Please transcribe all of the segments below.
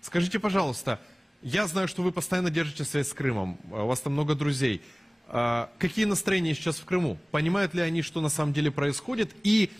Скажите, пожалуйста, я знаю, что вы постоянно держите связь с Крымом, у вас там много друзей. А, Какие настроения сейчас в Крыму? Понимают ли они, что на самом деле происходит? И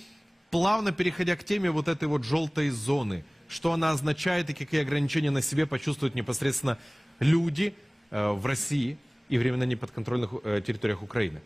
плавно переходя к теме вот этой вот желтой зоны, что она означает и какие ограничения на себе почувствуют непосредственно люди э, в России и временно неподконтрольных э, территориях Украины?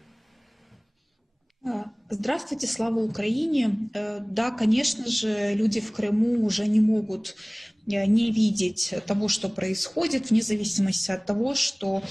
А, Здравствуйте, слава Украине. Э, Да, конечно же, люди в Крыму уже не могут не видеть того, что происходит, вне зависимости от того, что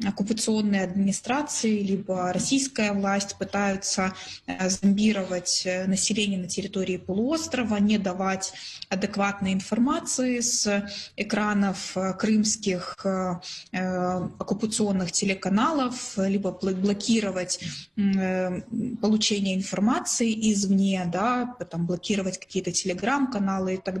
оккупационные администрации либо российская власть пытаются э, зомбировать э, население на территории полуострова, не давать адекватной информации с экранов э, крымских э, э, оккупационных телеканалов, либо бл- блокировать э, получение информации извне, да, там, блокировать какие-то телеграм-каналы и так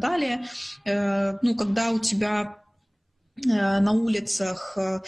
далее. Ну, когда у тебя э, на улицах э,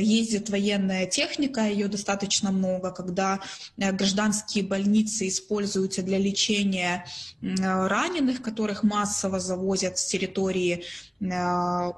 ездит военная техника, ее достаточно много, когда э, гражданские больницы используются для лечения раненых, которых массово завозят с территории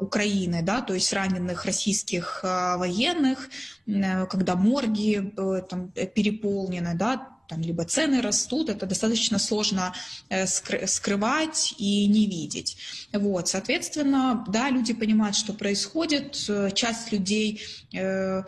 Украины, да, то есть раненых российских военных, когда морги там, переполнены, да, там либо цены растут, это достаточно сложно э, скры- скрывать и не видеть. Вот, соответственно, да, люди понимают, что происходит, э, часть людей э,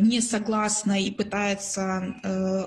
не согласна и пытается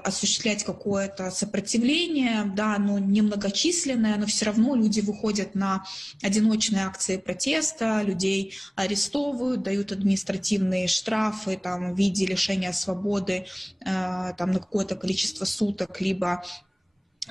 осуществлять какое-то сопротивление, да, но немногочисленное, но все равно люди выходят на одиночные акции протеста, людей арестовывают, дают административные штрафы там, в виде лишения свободы там, на какое-то количество суток, либо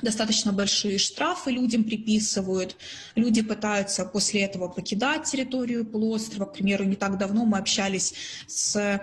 достаточно большие штрафы людям приписывают. Люди пытаются после этого покидать территорию полуострова. К примеру, не так давно мы общались с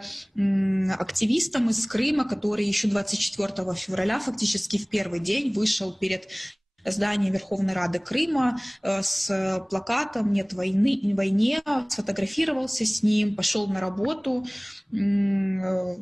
активистом из Крыма, который еще 24 февраля, фактически в первый день, вышел перед зданием Верховной Рады Крыма э, с плакатом «Нет войны, войне», сфотографировался с ним, пошел на работу, э,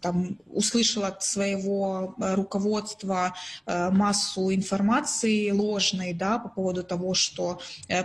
там, услышал от своего э, руководства массу информации ложной да, по поводу того, что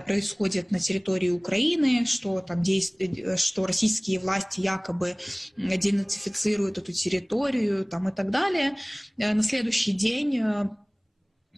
происходит на территории Украины, что, там действ- что российские власти якобы денацифицируют эту территорию там, и так далее. На следующий день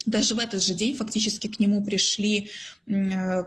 даже в этот же день фактически к нему пришли э,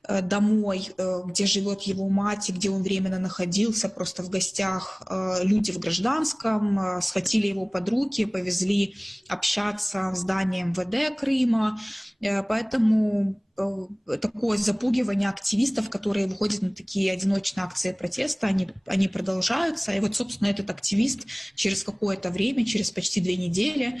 домой, э, где живет его мать, где он временно находился, просто в гостях э, люди в гражданском, э, схватили его под руки, повезли общаться в здание МВД Крыма. Э, Поэтому э, такое запугивание активистов, которые выходят на такие одиночные акции протеста, они, они продолжаются. И вот, собственно, этот активист через какое-то время, через почти две недели,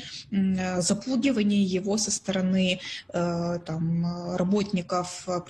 э, запугивание его со стороны э, там, э, работников э,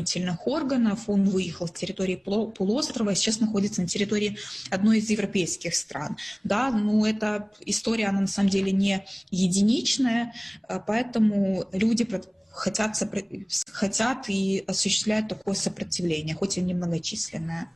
правоохранительных органов, он выехал с территории полу- полуострова и сейчас находится на территории одной из европейских стран. Да, ну, эта история, она на самом деле не единичная, э, поэтому люди хотят, хотят и осуществляют такое сопротивление, хоть и немногочисленное.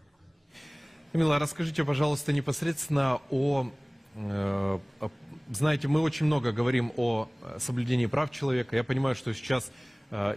Камила, расскажите, пожалуйста, непосредственно о... э, о- знаете, мы очень много говорим о э, соблюдении прав человека. Я понимаю, что сейчас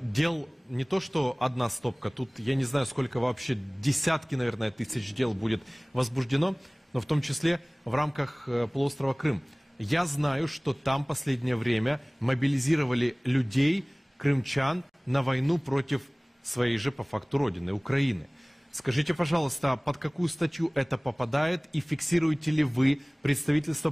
дел не то, что одна стопка, тут я не знаю, сколько вообще, десятки, наверное, тысяч дел будет возбуждено, но в том числе в рамках э, полуострова Крым. Я знаю, что там последнее время мобилизировали людей, крымчан, на войну против своей же по факту родины, Украины. Скажите, пожалуйста, а под какую статью это попадает и фиксируете ли вы, представительство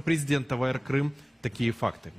президента ВР Крым, такие факты?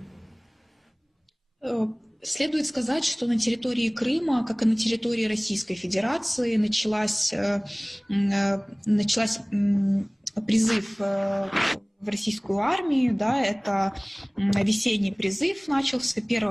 Следует сказать, что на территории Крыма, как и на территории Российской Федерации, началась, э, э, началась призыв э, в российскую армию, да, это весенний призыв начался 1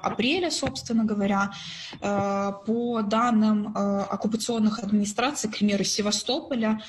апреля, собственно говоря. По данным оккупационных администраций, к примеру, Севастополя,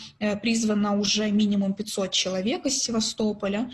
призвано уже минимум 500 человек из Севастополя.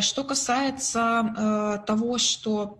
Что касается того, что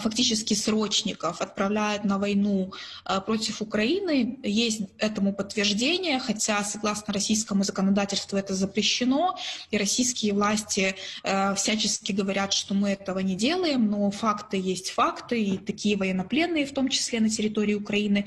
фактически срочников отправляют на войну э, против Украины. Есть этому подтверждение, хотя согласно российскому законодательству это запрещено, и российские власти э, всячески говорят, что мы этого не делаем, но факты есть факты, и такие военнопленные, в том числе на территории Украины,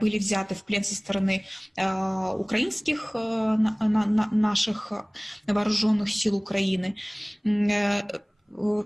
были взяты в плен со стороны украинских наших вооруженных сил Украины Э,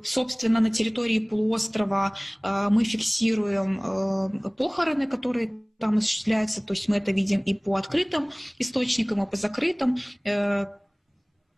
собственно, на территории полуострова э, мы фиксируем э, похороны, которые там осуществляются, то есть мы это видим и по открытым источникам, и по закрытым.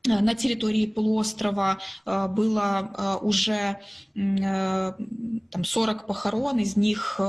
Э, на территории полуострова э, было э, уже там, 40 похорон, из них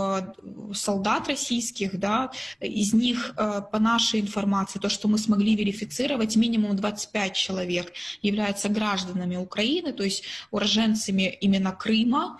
солдат российских, да, из них, по нашей информации, то, что мы смогли верифицировать, минимум 25 человек являются гражданами Украины, то есть уроженцами именно Крыма.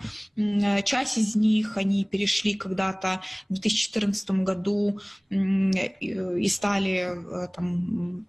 Часть из них, они перешли когда-то в 2014 году и стали там,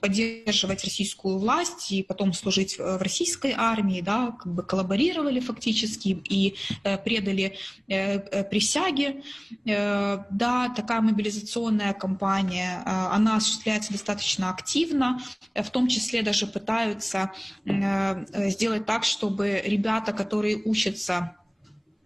поддерживать российскую власть и потом служить в российской армии, да, как бы коллаборировали фактически и э, предали э, э, присяги. Да, такая мобилизационная кампания, она осуществляется достаточно активно, в том числе даже пытаются сделать так, чтобы ребята, которые учатся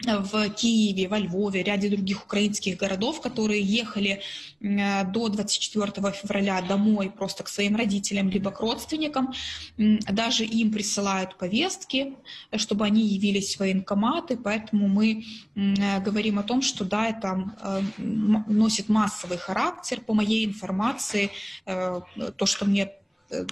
в Киеве, во Львове, ряде других украинских городов, которые ехали до 24 февраля домой просто к своим родителям, либо к родственникам. Даже им присылают повестки, чтобы они явились в военкоматы, поэтому мы говорим о том, что да, это э, носит массовый характер. По моей информации, э, то, что мне э,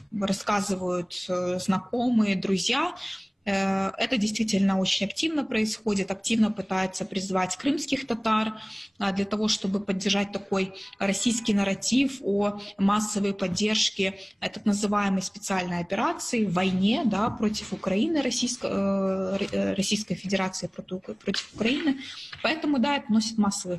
рассказывают знакомые, друзья, Э, это действительно очень активно происходит, активно пытаются призвать крымских татар а, для того, чтобы поддержать такой российский нарратив о массовой поддержке э, так называемой специальной операции в войне да, против Украины, Российской, э, Российской Федерации против Украины. Поэтому, да, это носит массовый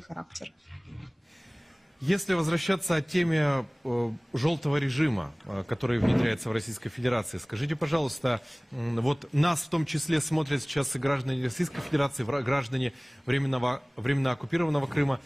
характер. Если возвращаться от теме э, желтого режима, э, который внедряется в Российской Федерации, скажите, пожалуйста, э, вот нас в том числе смотрят сейчас и граждане Российской Федерации, граждане временного, временно оккупированного Крыма.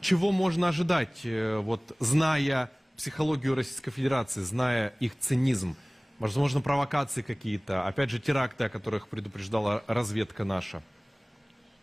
Чего можно ожидать, э, вот, зная психологию Российской Федерации, зная их цинизм? Возможно, провокации какие-то, опять же, теракты, о которых предупреждала разведка наша?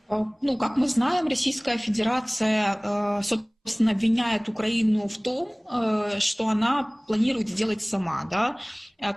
Ну, как мы знаем, Российская Федерация, э, собственно, обвиняет Украину в том, э, что она планирует сделать сама. Да?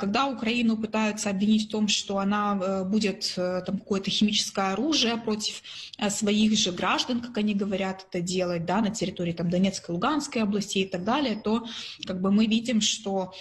Когда Украину пытаются обвинить в том, что она э, будет там, какое-то химическое оружие против своих же граждан, как они говорят, это делать да, на территории там, Донецкой, Луганской области и так далее, то как бы, мы видим, что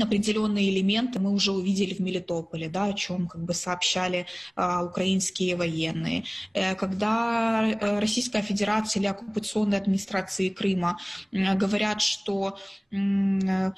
определенные элементы мы уже увидели в Мелитополе, да, о чем как бы сообщали а, украинские военные. Э, когда э, Российская Федерация или оккупационные администрации Крыма э, говорят, что э,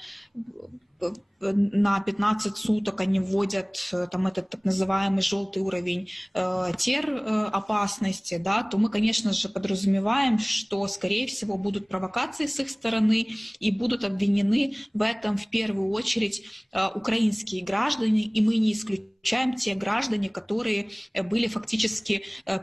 на 15 суток они вводят э, там этот так называемый желтый уровень э, тер э, опасности, да, то мы, конечно же, подразумеваем, что, скорее всего, будут провокации с их стороны и будут обвинены в этом в первую очередь э, украинские граждане, и мы не исключаем те граждане, которые э, были фактически э,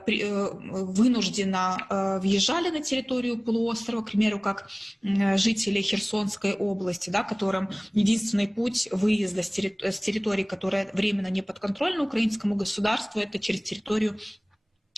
вынужденно въезжали на территорию полуострова, к примеру, как жители Херсонской области, да, которым единственный путь путь выезда с, территори- с территории, которая временно не подконтрольна украинскому государству, это через территорию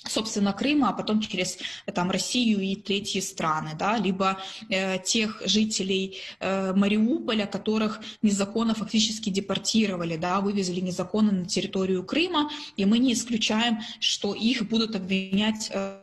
собственно, Крыма, а потом через там, Россию и третьи страны, да, либо э, тех жителей э, Мариуполя, которых незаконно фактически депортировали, да, вывезли незаконно на территорию Крыма, и мы не исключаем, что их будут обвинять э,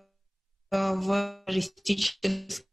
в террористических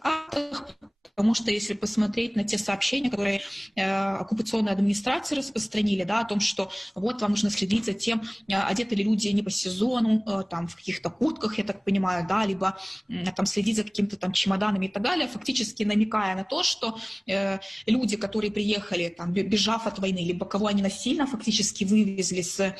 актах, Потому что если посмотреть на те сообщения, которые э, оккупационные администрации распространили, да, о том, что вот вам нужно следить за тем, э, одеты ли люди не по сезону, э, там в каких-то куртках, я так понимаю, да, либо э, там следить за какими-то там чемоданами и так далее, фактически намекая на то, что э, люди, которые приехали, там, бежав от войны, либо кого они насильно фактически вывезли с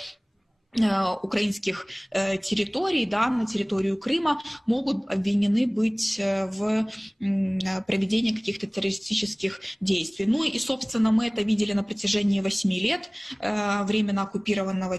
украинских э, территорий, да, на территорию Крыма, могут обвинены быть э, в проведении каких-то террористических действий. Ну и, собственно, мы это видели на протяжении 8 лет временно оккупированного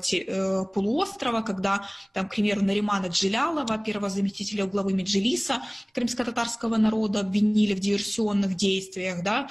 полуострова, когда, там, к примеру, Наримана Джилялова, первого заместителя главы Меджилиса крымско-татарского народа, обвинили в диверсионных действиях, да,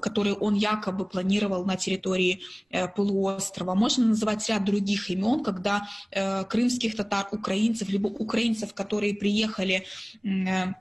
которые он якобы планировал на территории полуострова. Можно называть ряд других других имен, когда э, крымских татар, украинцев, либо украинцев, которые приехали э,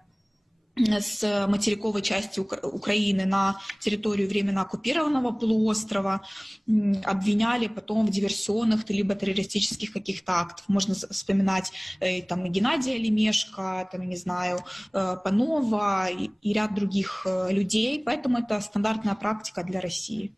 с материковой части Украины на территорию временно оккупированного полуострова, обвиняли потом в диверсионных либо террористических каких-то актах. Можно вспоминать э, там, и Геннадия Лемешко, там, не знаю, э, Панова и, и ряд других э, людей. Поэтому это стандартная практика для России.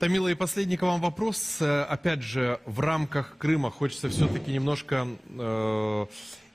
Тамила, и последний к вам вопрос. Э, опять же, в рамках Крыма хочется все-таки немножко э,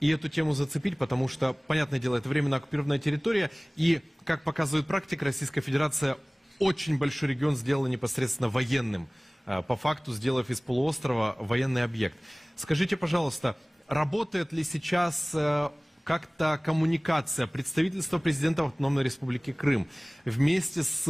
и эту тему зацепить, потому что, понятное дело, это временно оккупированная территория, и, как показывает практика, Российская Федерация очень большой регион сделала непосредственно военным, э, по факту сделав из полуострова военный объект. Скажите, пожалуйста, работает ли сейчас э, как-то коммуникация представительства президента Автономной Республики Крым вместе с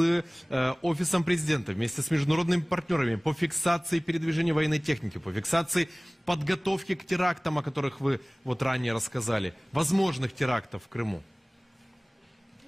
э, офисом президента, вместе с международными партнерами по фиксации передвижения военной техники, по фиксации подготовки к терактам, о которых вы вот ранее рассказали, возможных терактов в Крыму?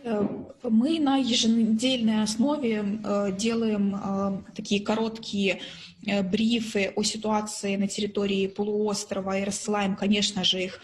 Э, мы на еженедельной основе э, делаем э, такие короткие брифы о ситуации на территории полуострова и рассылаем, конечно же, их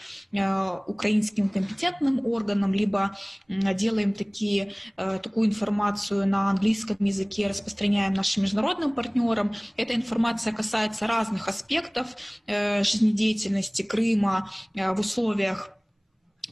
украинским компетентным органам, либо делаем такие, такую информацию на английском языке, распространяем нашим международным партнерам. Эта информация касается разных аспектов жизнедеятельности Крыма в условиях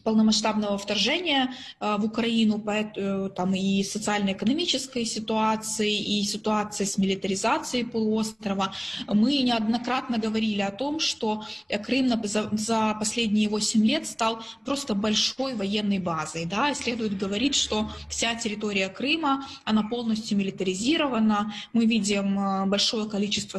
полномасштабного вторжения э, в Украину, э, там и социально-экономической ситуации, и ситуации с милитаризацией полуострова, мы неоднократно говорили о том, что Крым за, последние 8 лет стал просто большой военной базой. Да? Следует говорить, что вся территория Крыма, она полностью милитаризирована. Мы видим э, большое количество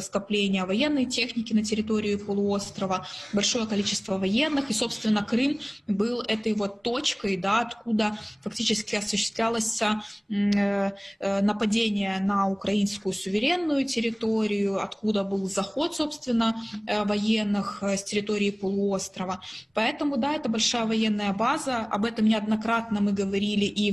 скопления военной техники на территории полуострова, большое количество военных, и, собственно, Крым был этой вот точкой, да, откуда фактически осуществлялось э, э, нападение на украинскую суверенную территорию, откуда был заход, собственно, э, военных с территории полуострова. Поэтому, да, это большая военная база, об этом неоднократно мы говорили и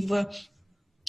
в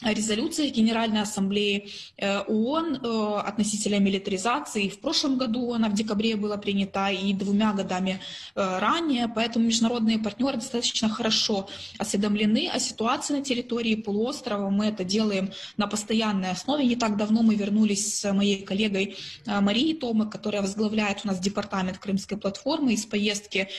резолюции Генеральной Ассамблеи э, ООН э, относительно милитаризации. В прошлом году она в декабре была принята и двумя годами э, ранее, поэтому международные партнеры достаточно хорошо осведомлены о ситуации на территории полуострова. Мы это делаем на постоянной основе. Не так давно мы вернулись с моей коллегой Марией Томы, которая возглавляет у нас департамент Крымской платформы из поездки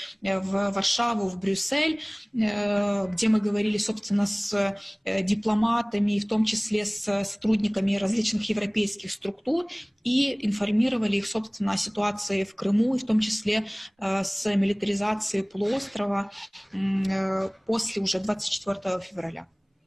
в Варшаву, в Брюссель, где мы говорили, собственно, с дипломатами, и в том числе с сотрудниками различных европейских структур, и информировали их, собственно, о ситуации в Крыму, и в том числе э, с милитаризацией полуострова э, после уже 24 февраля.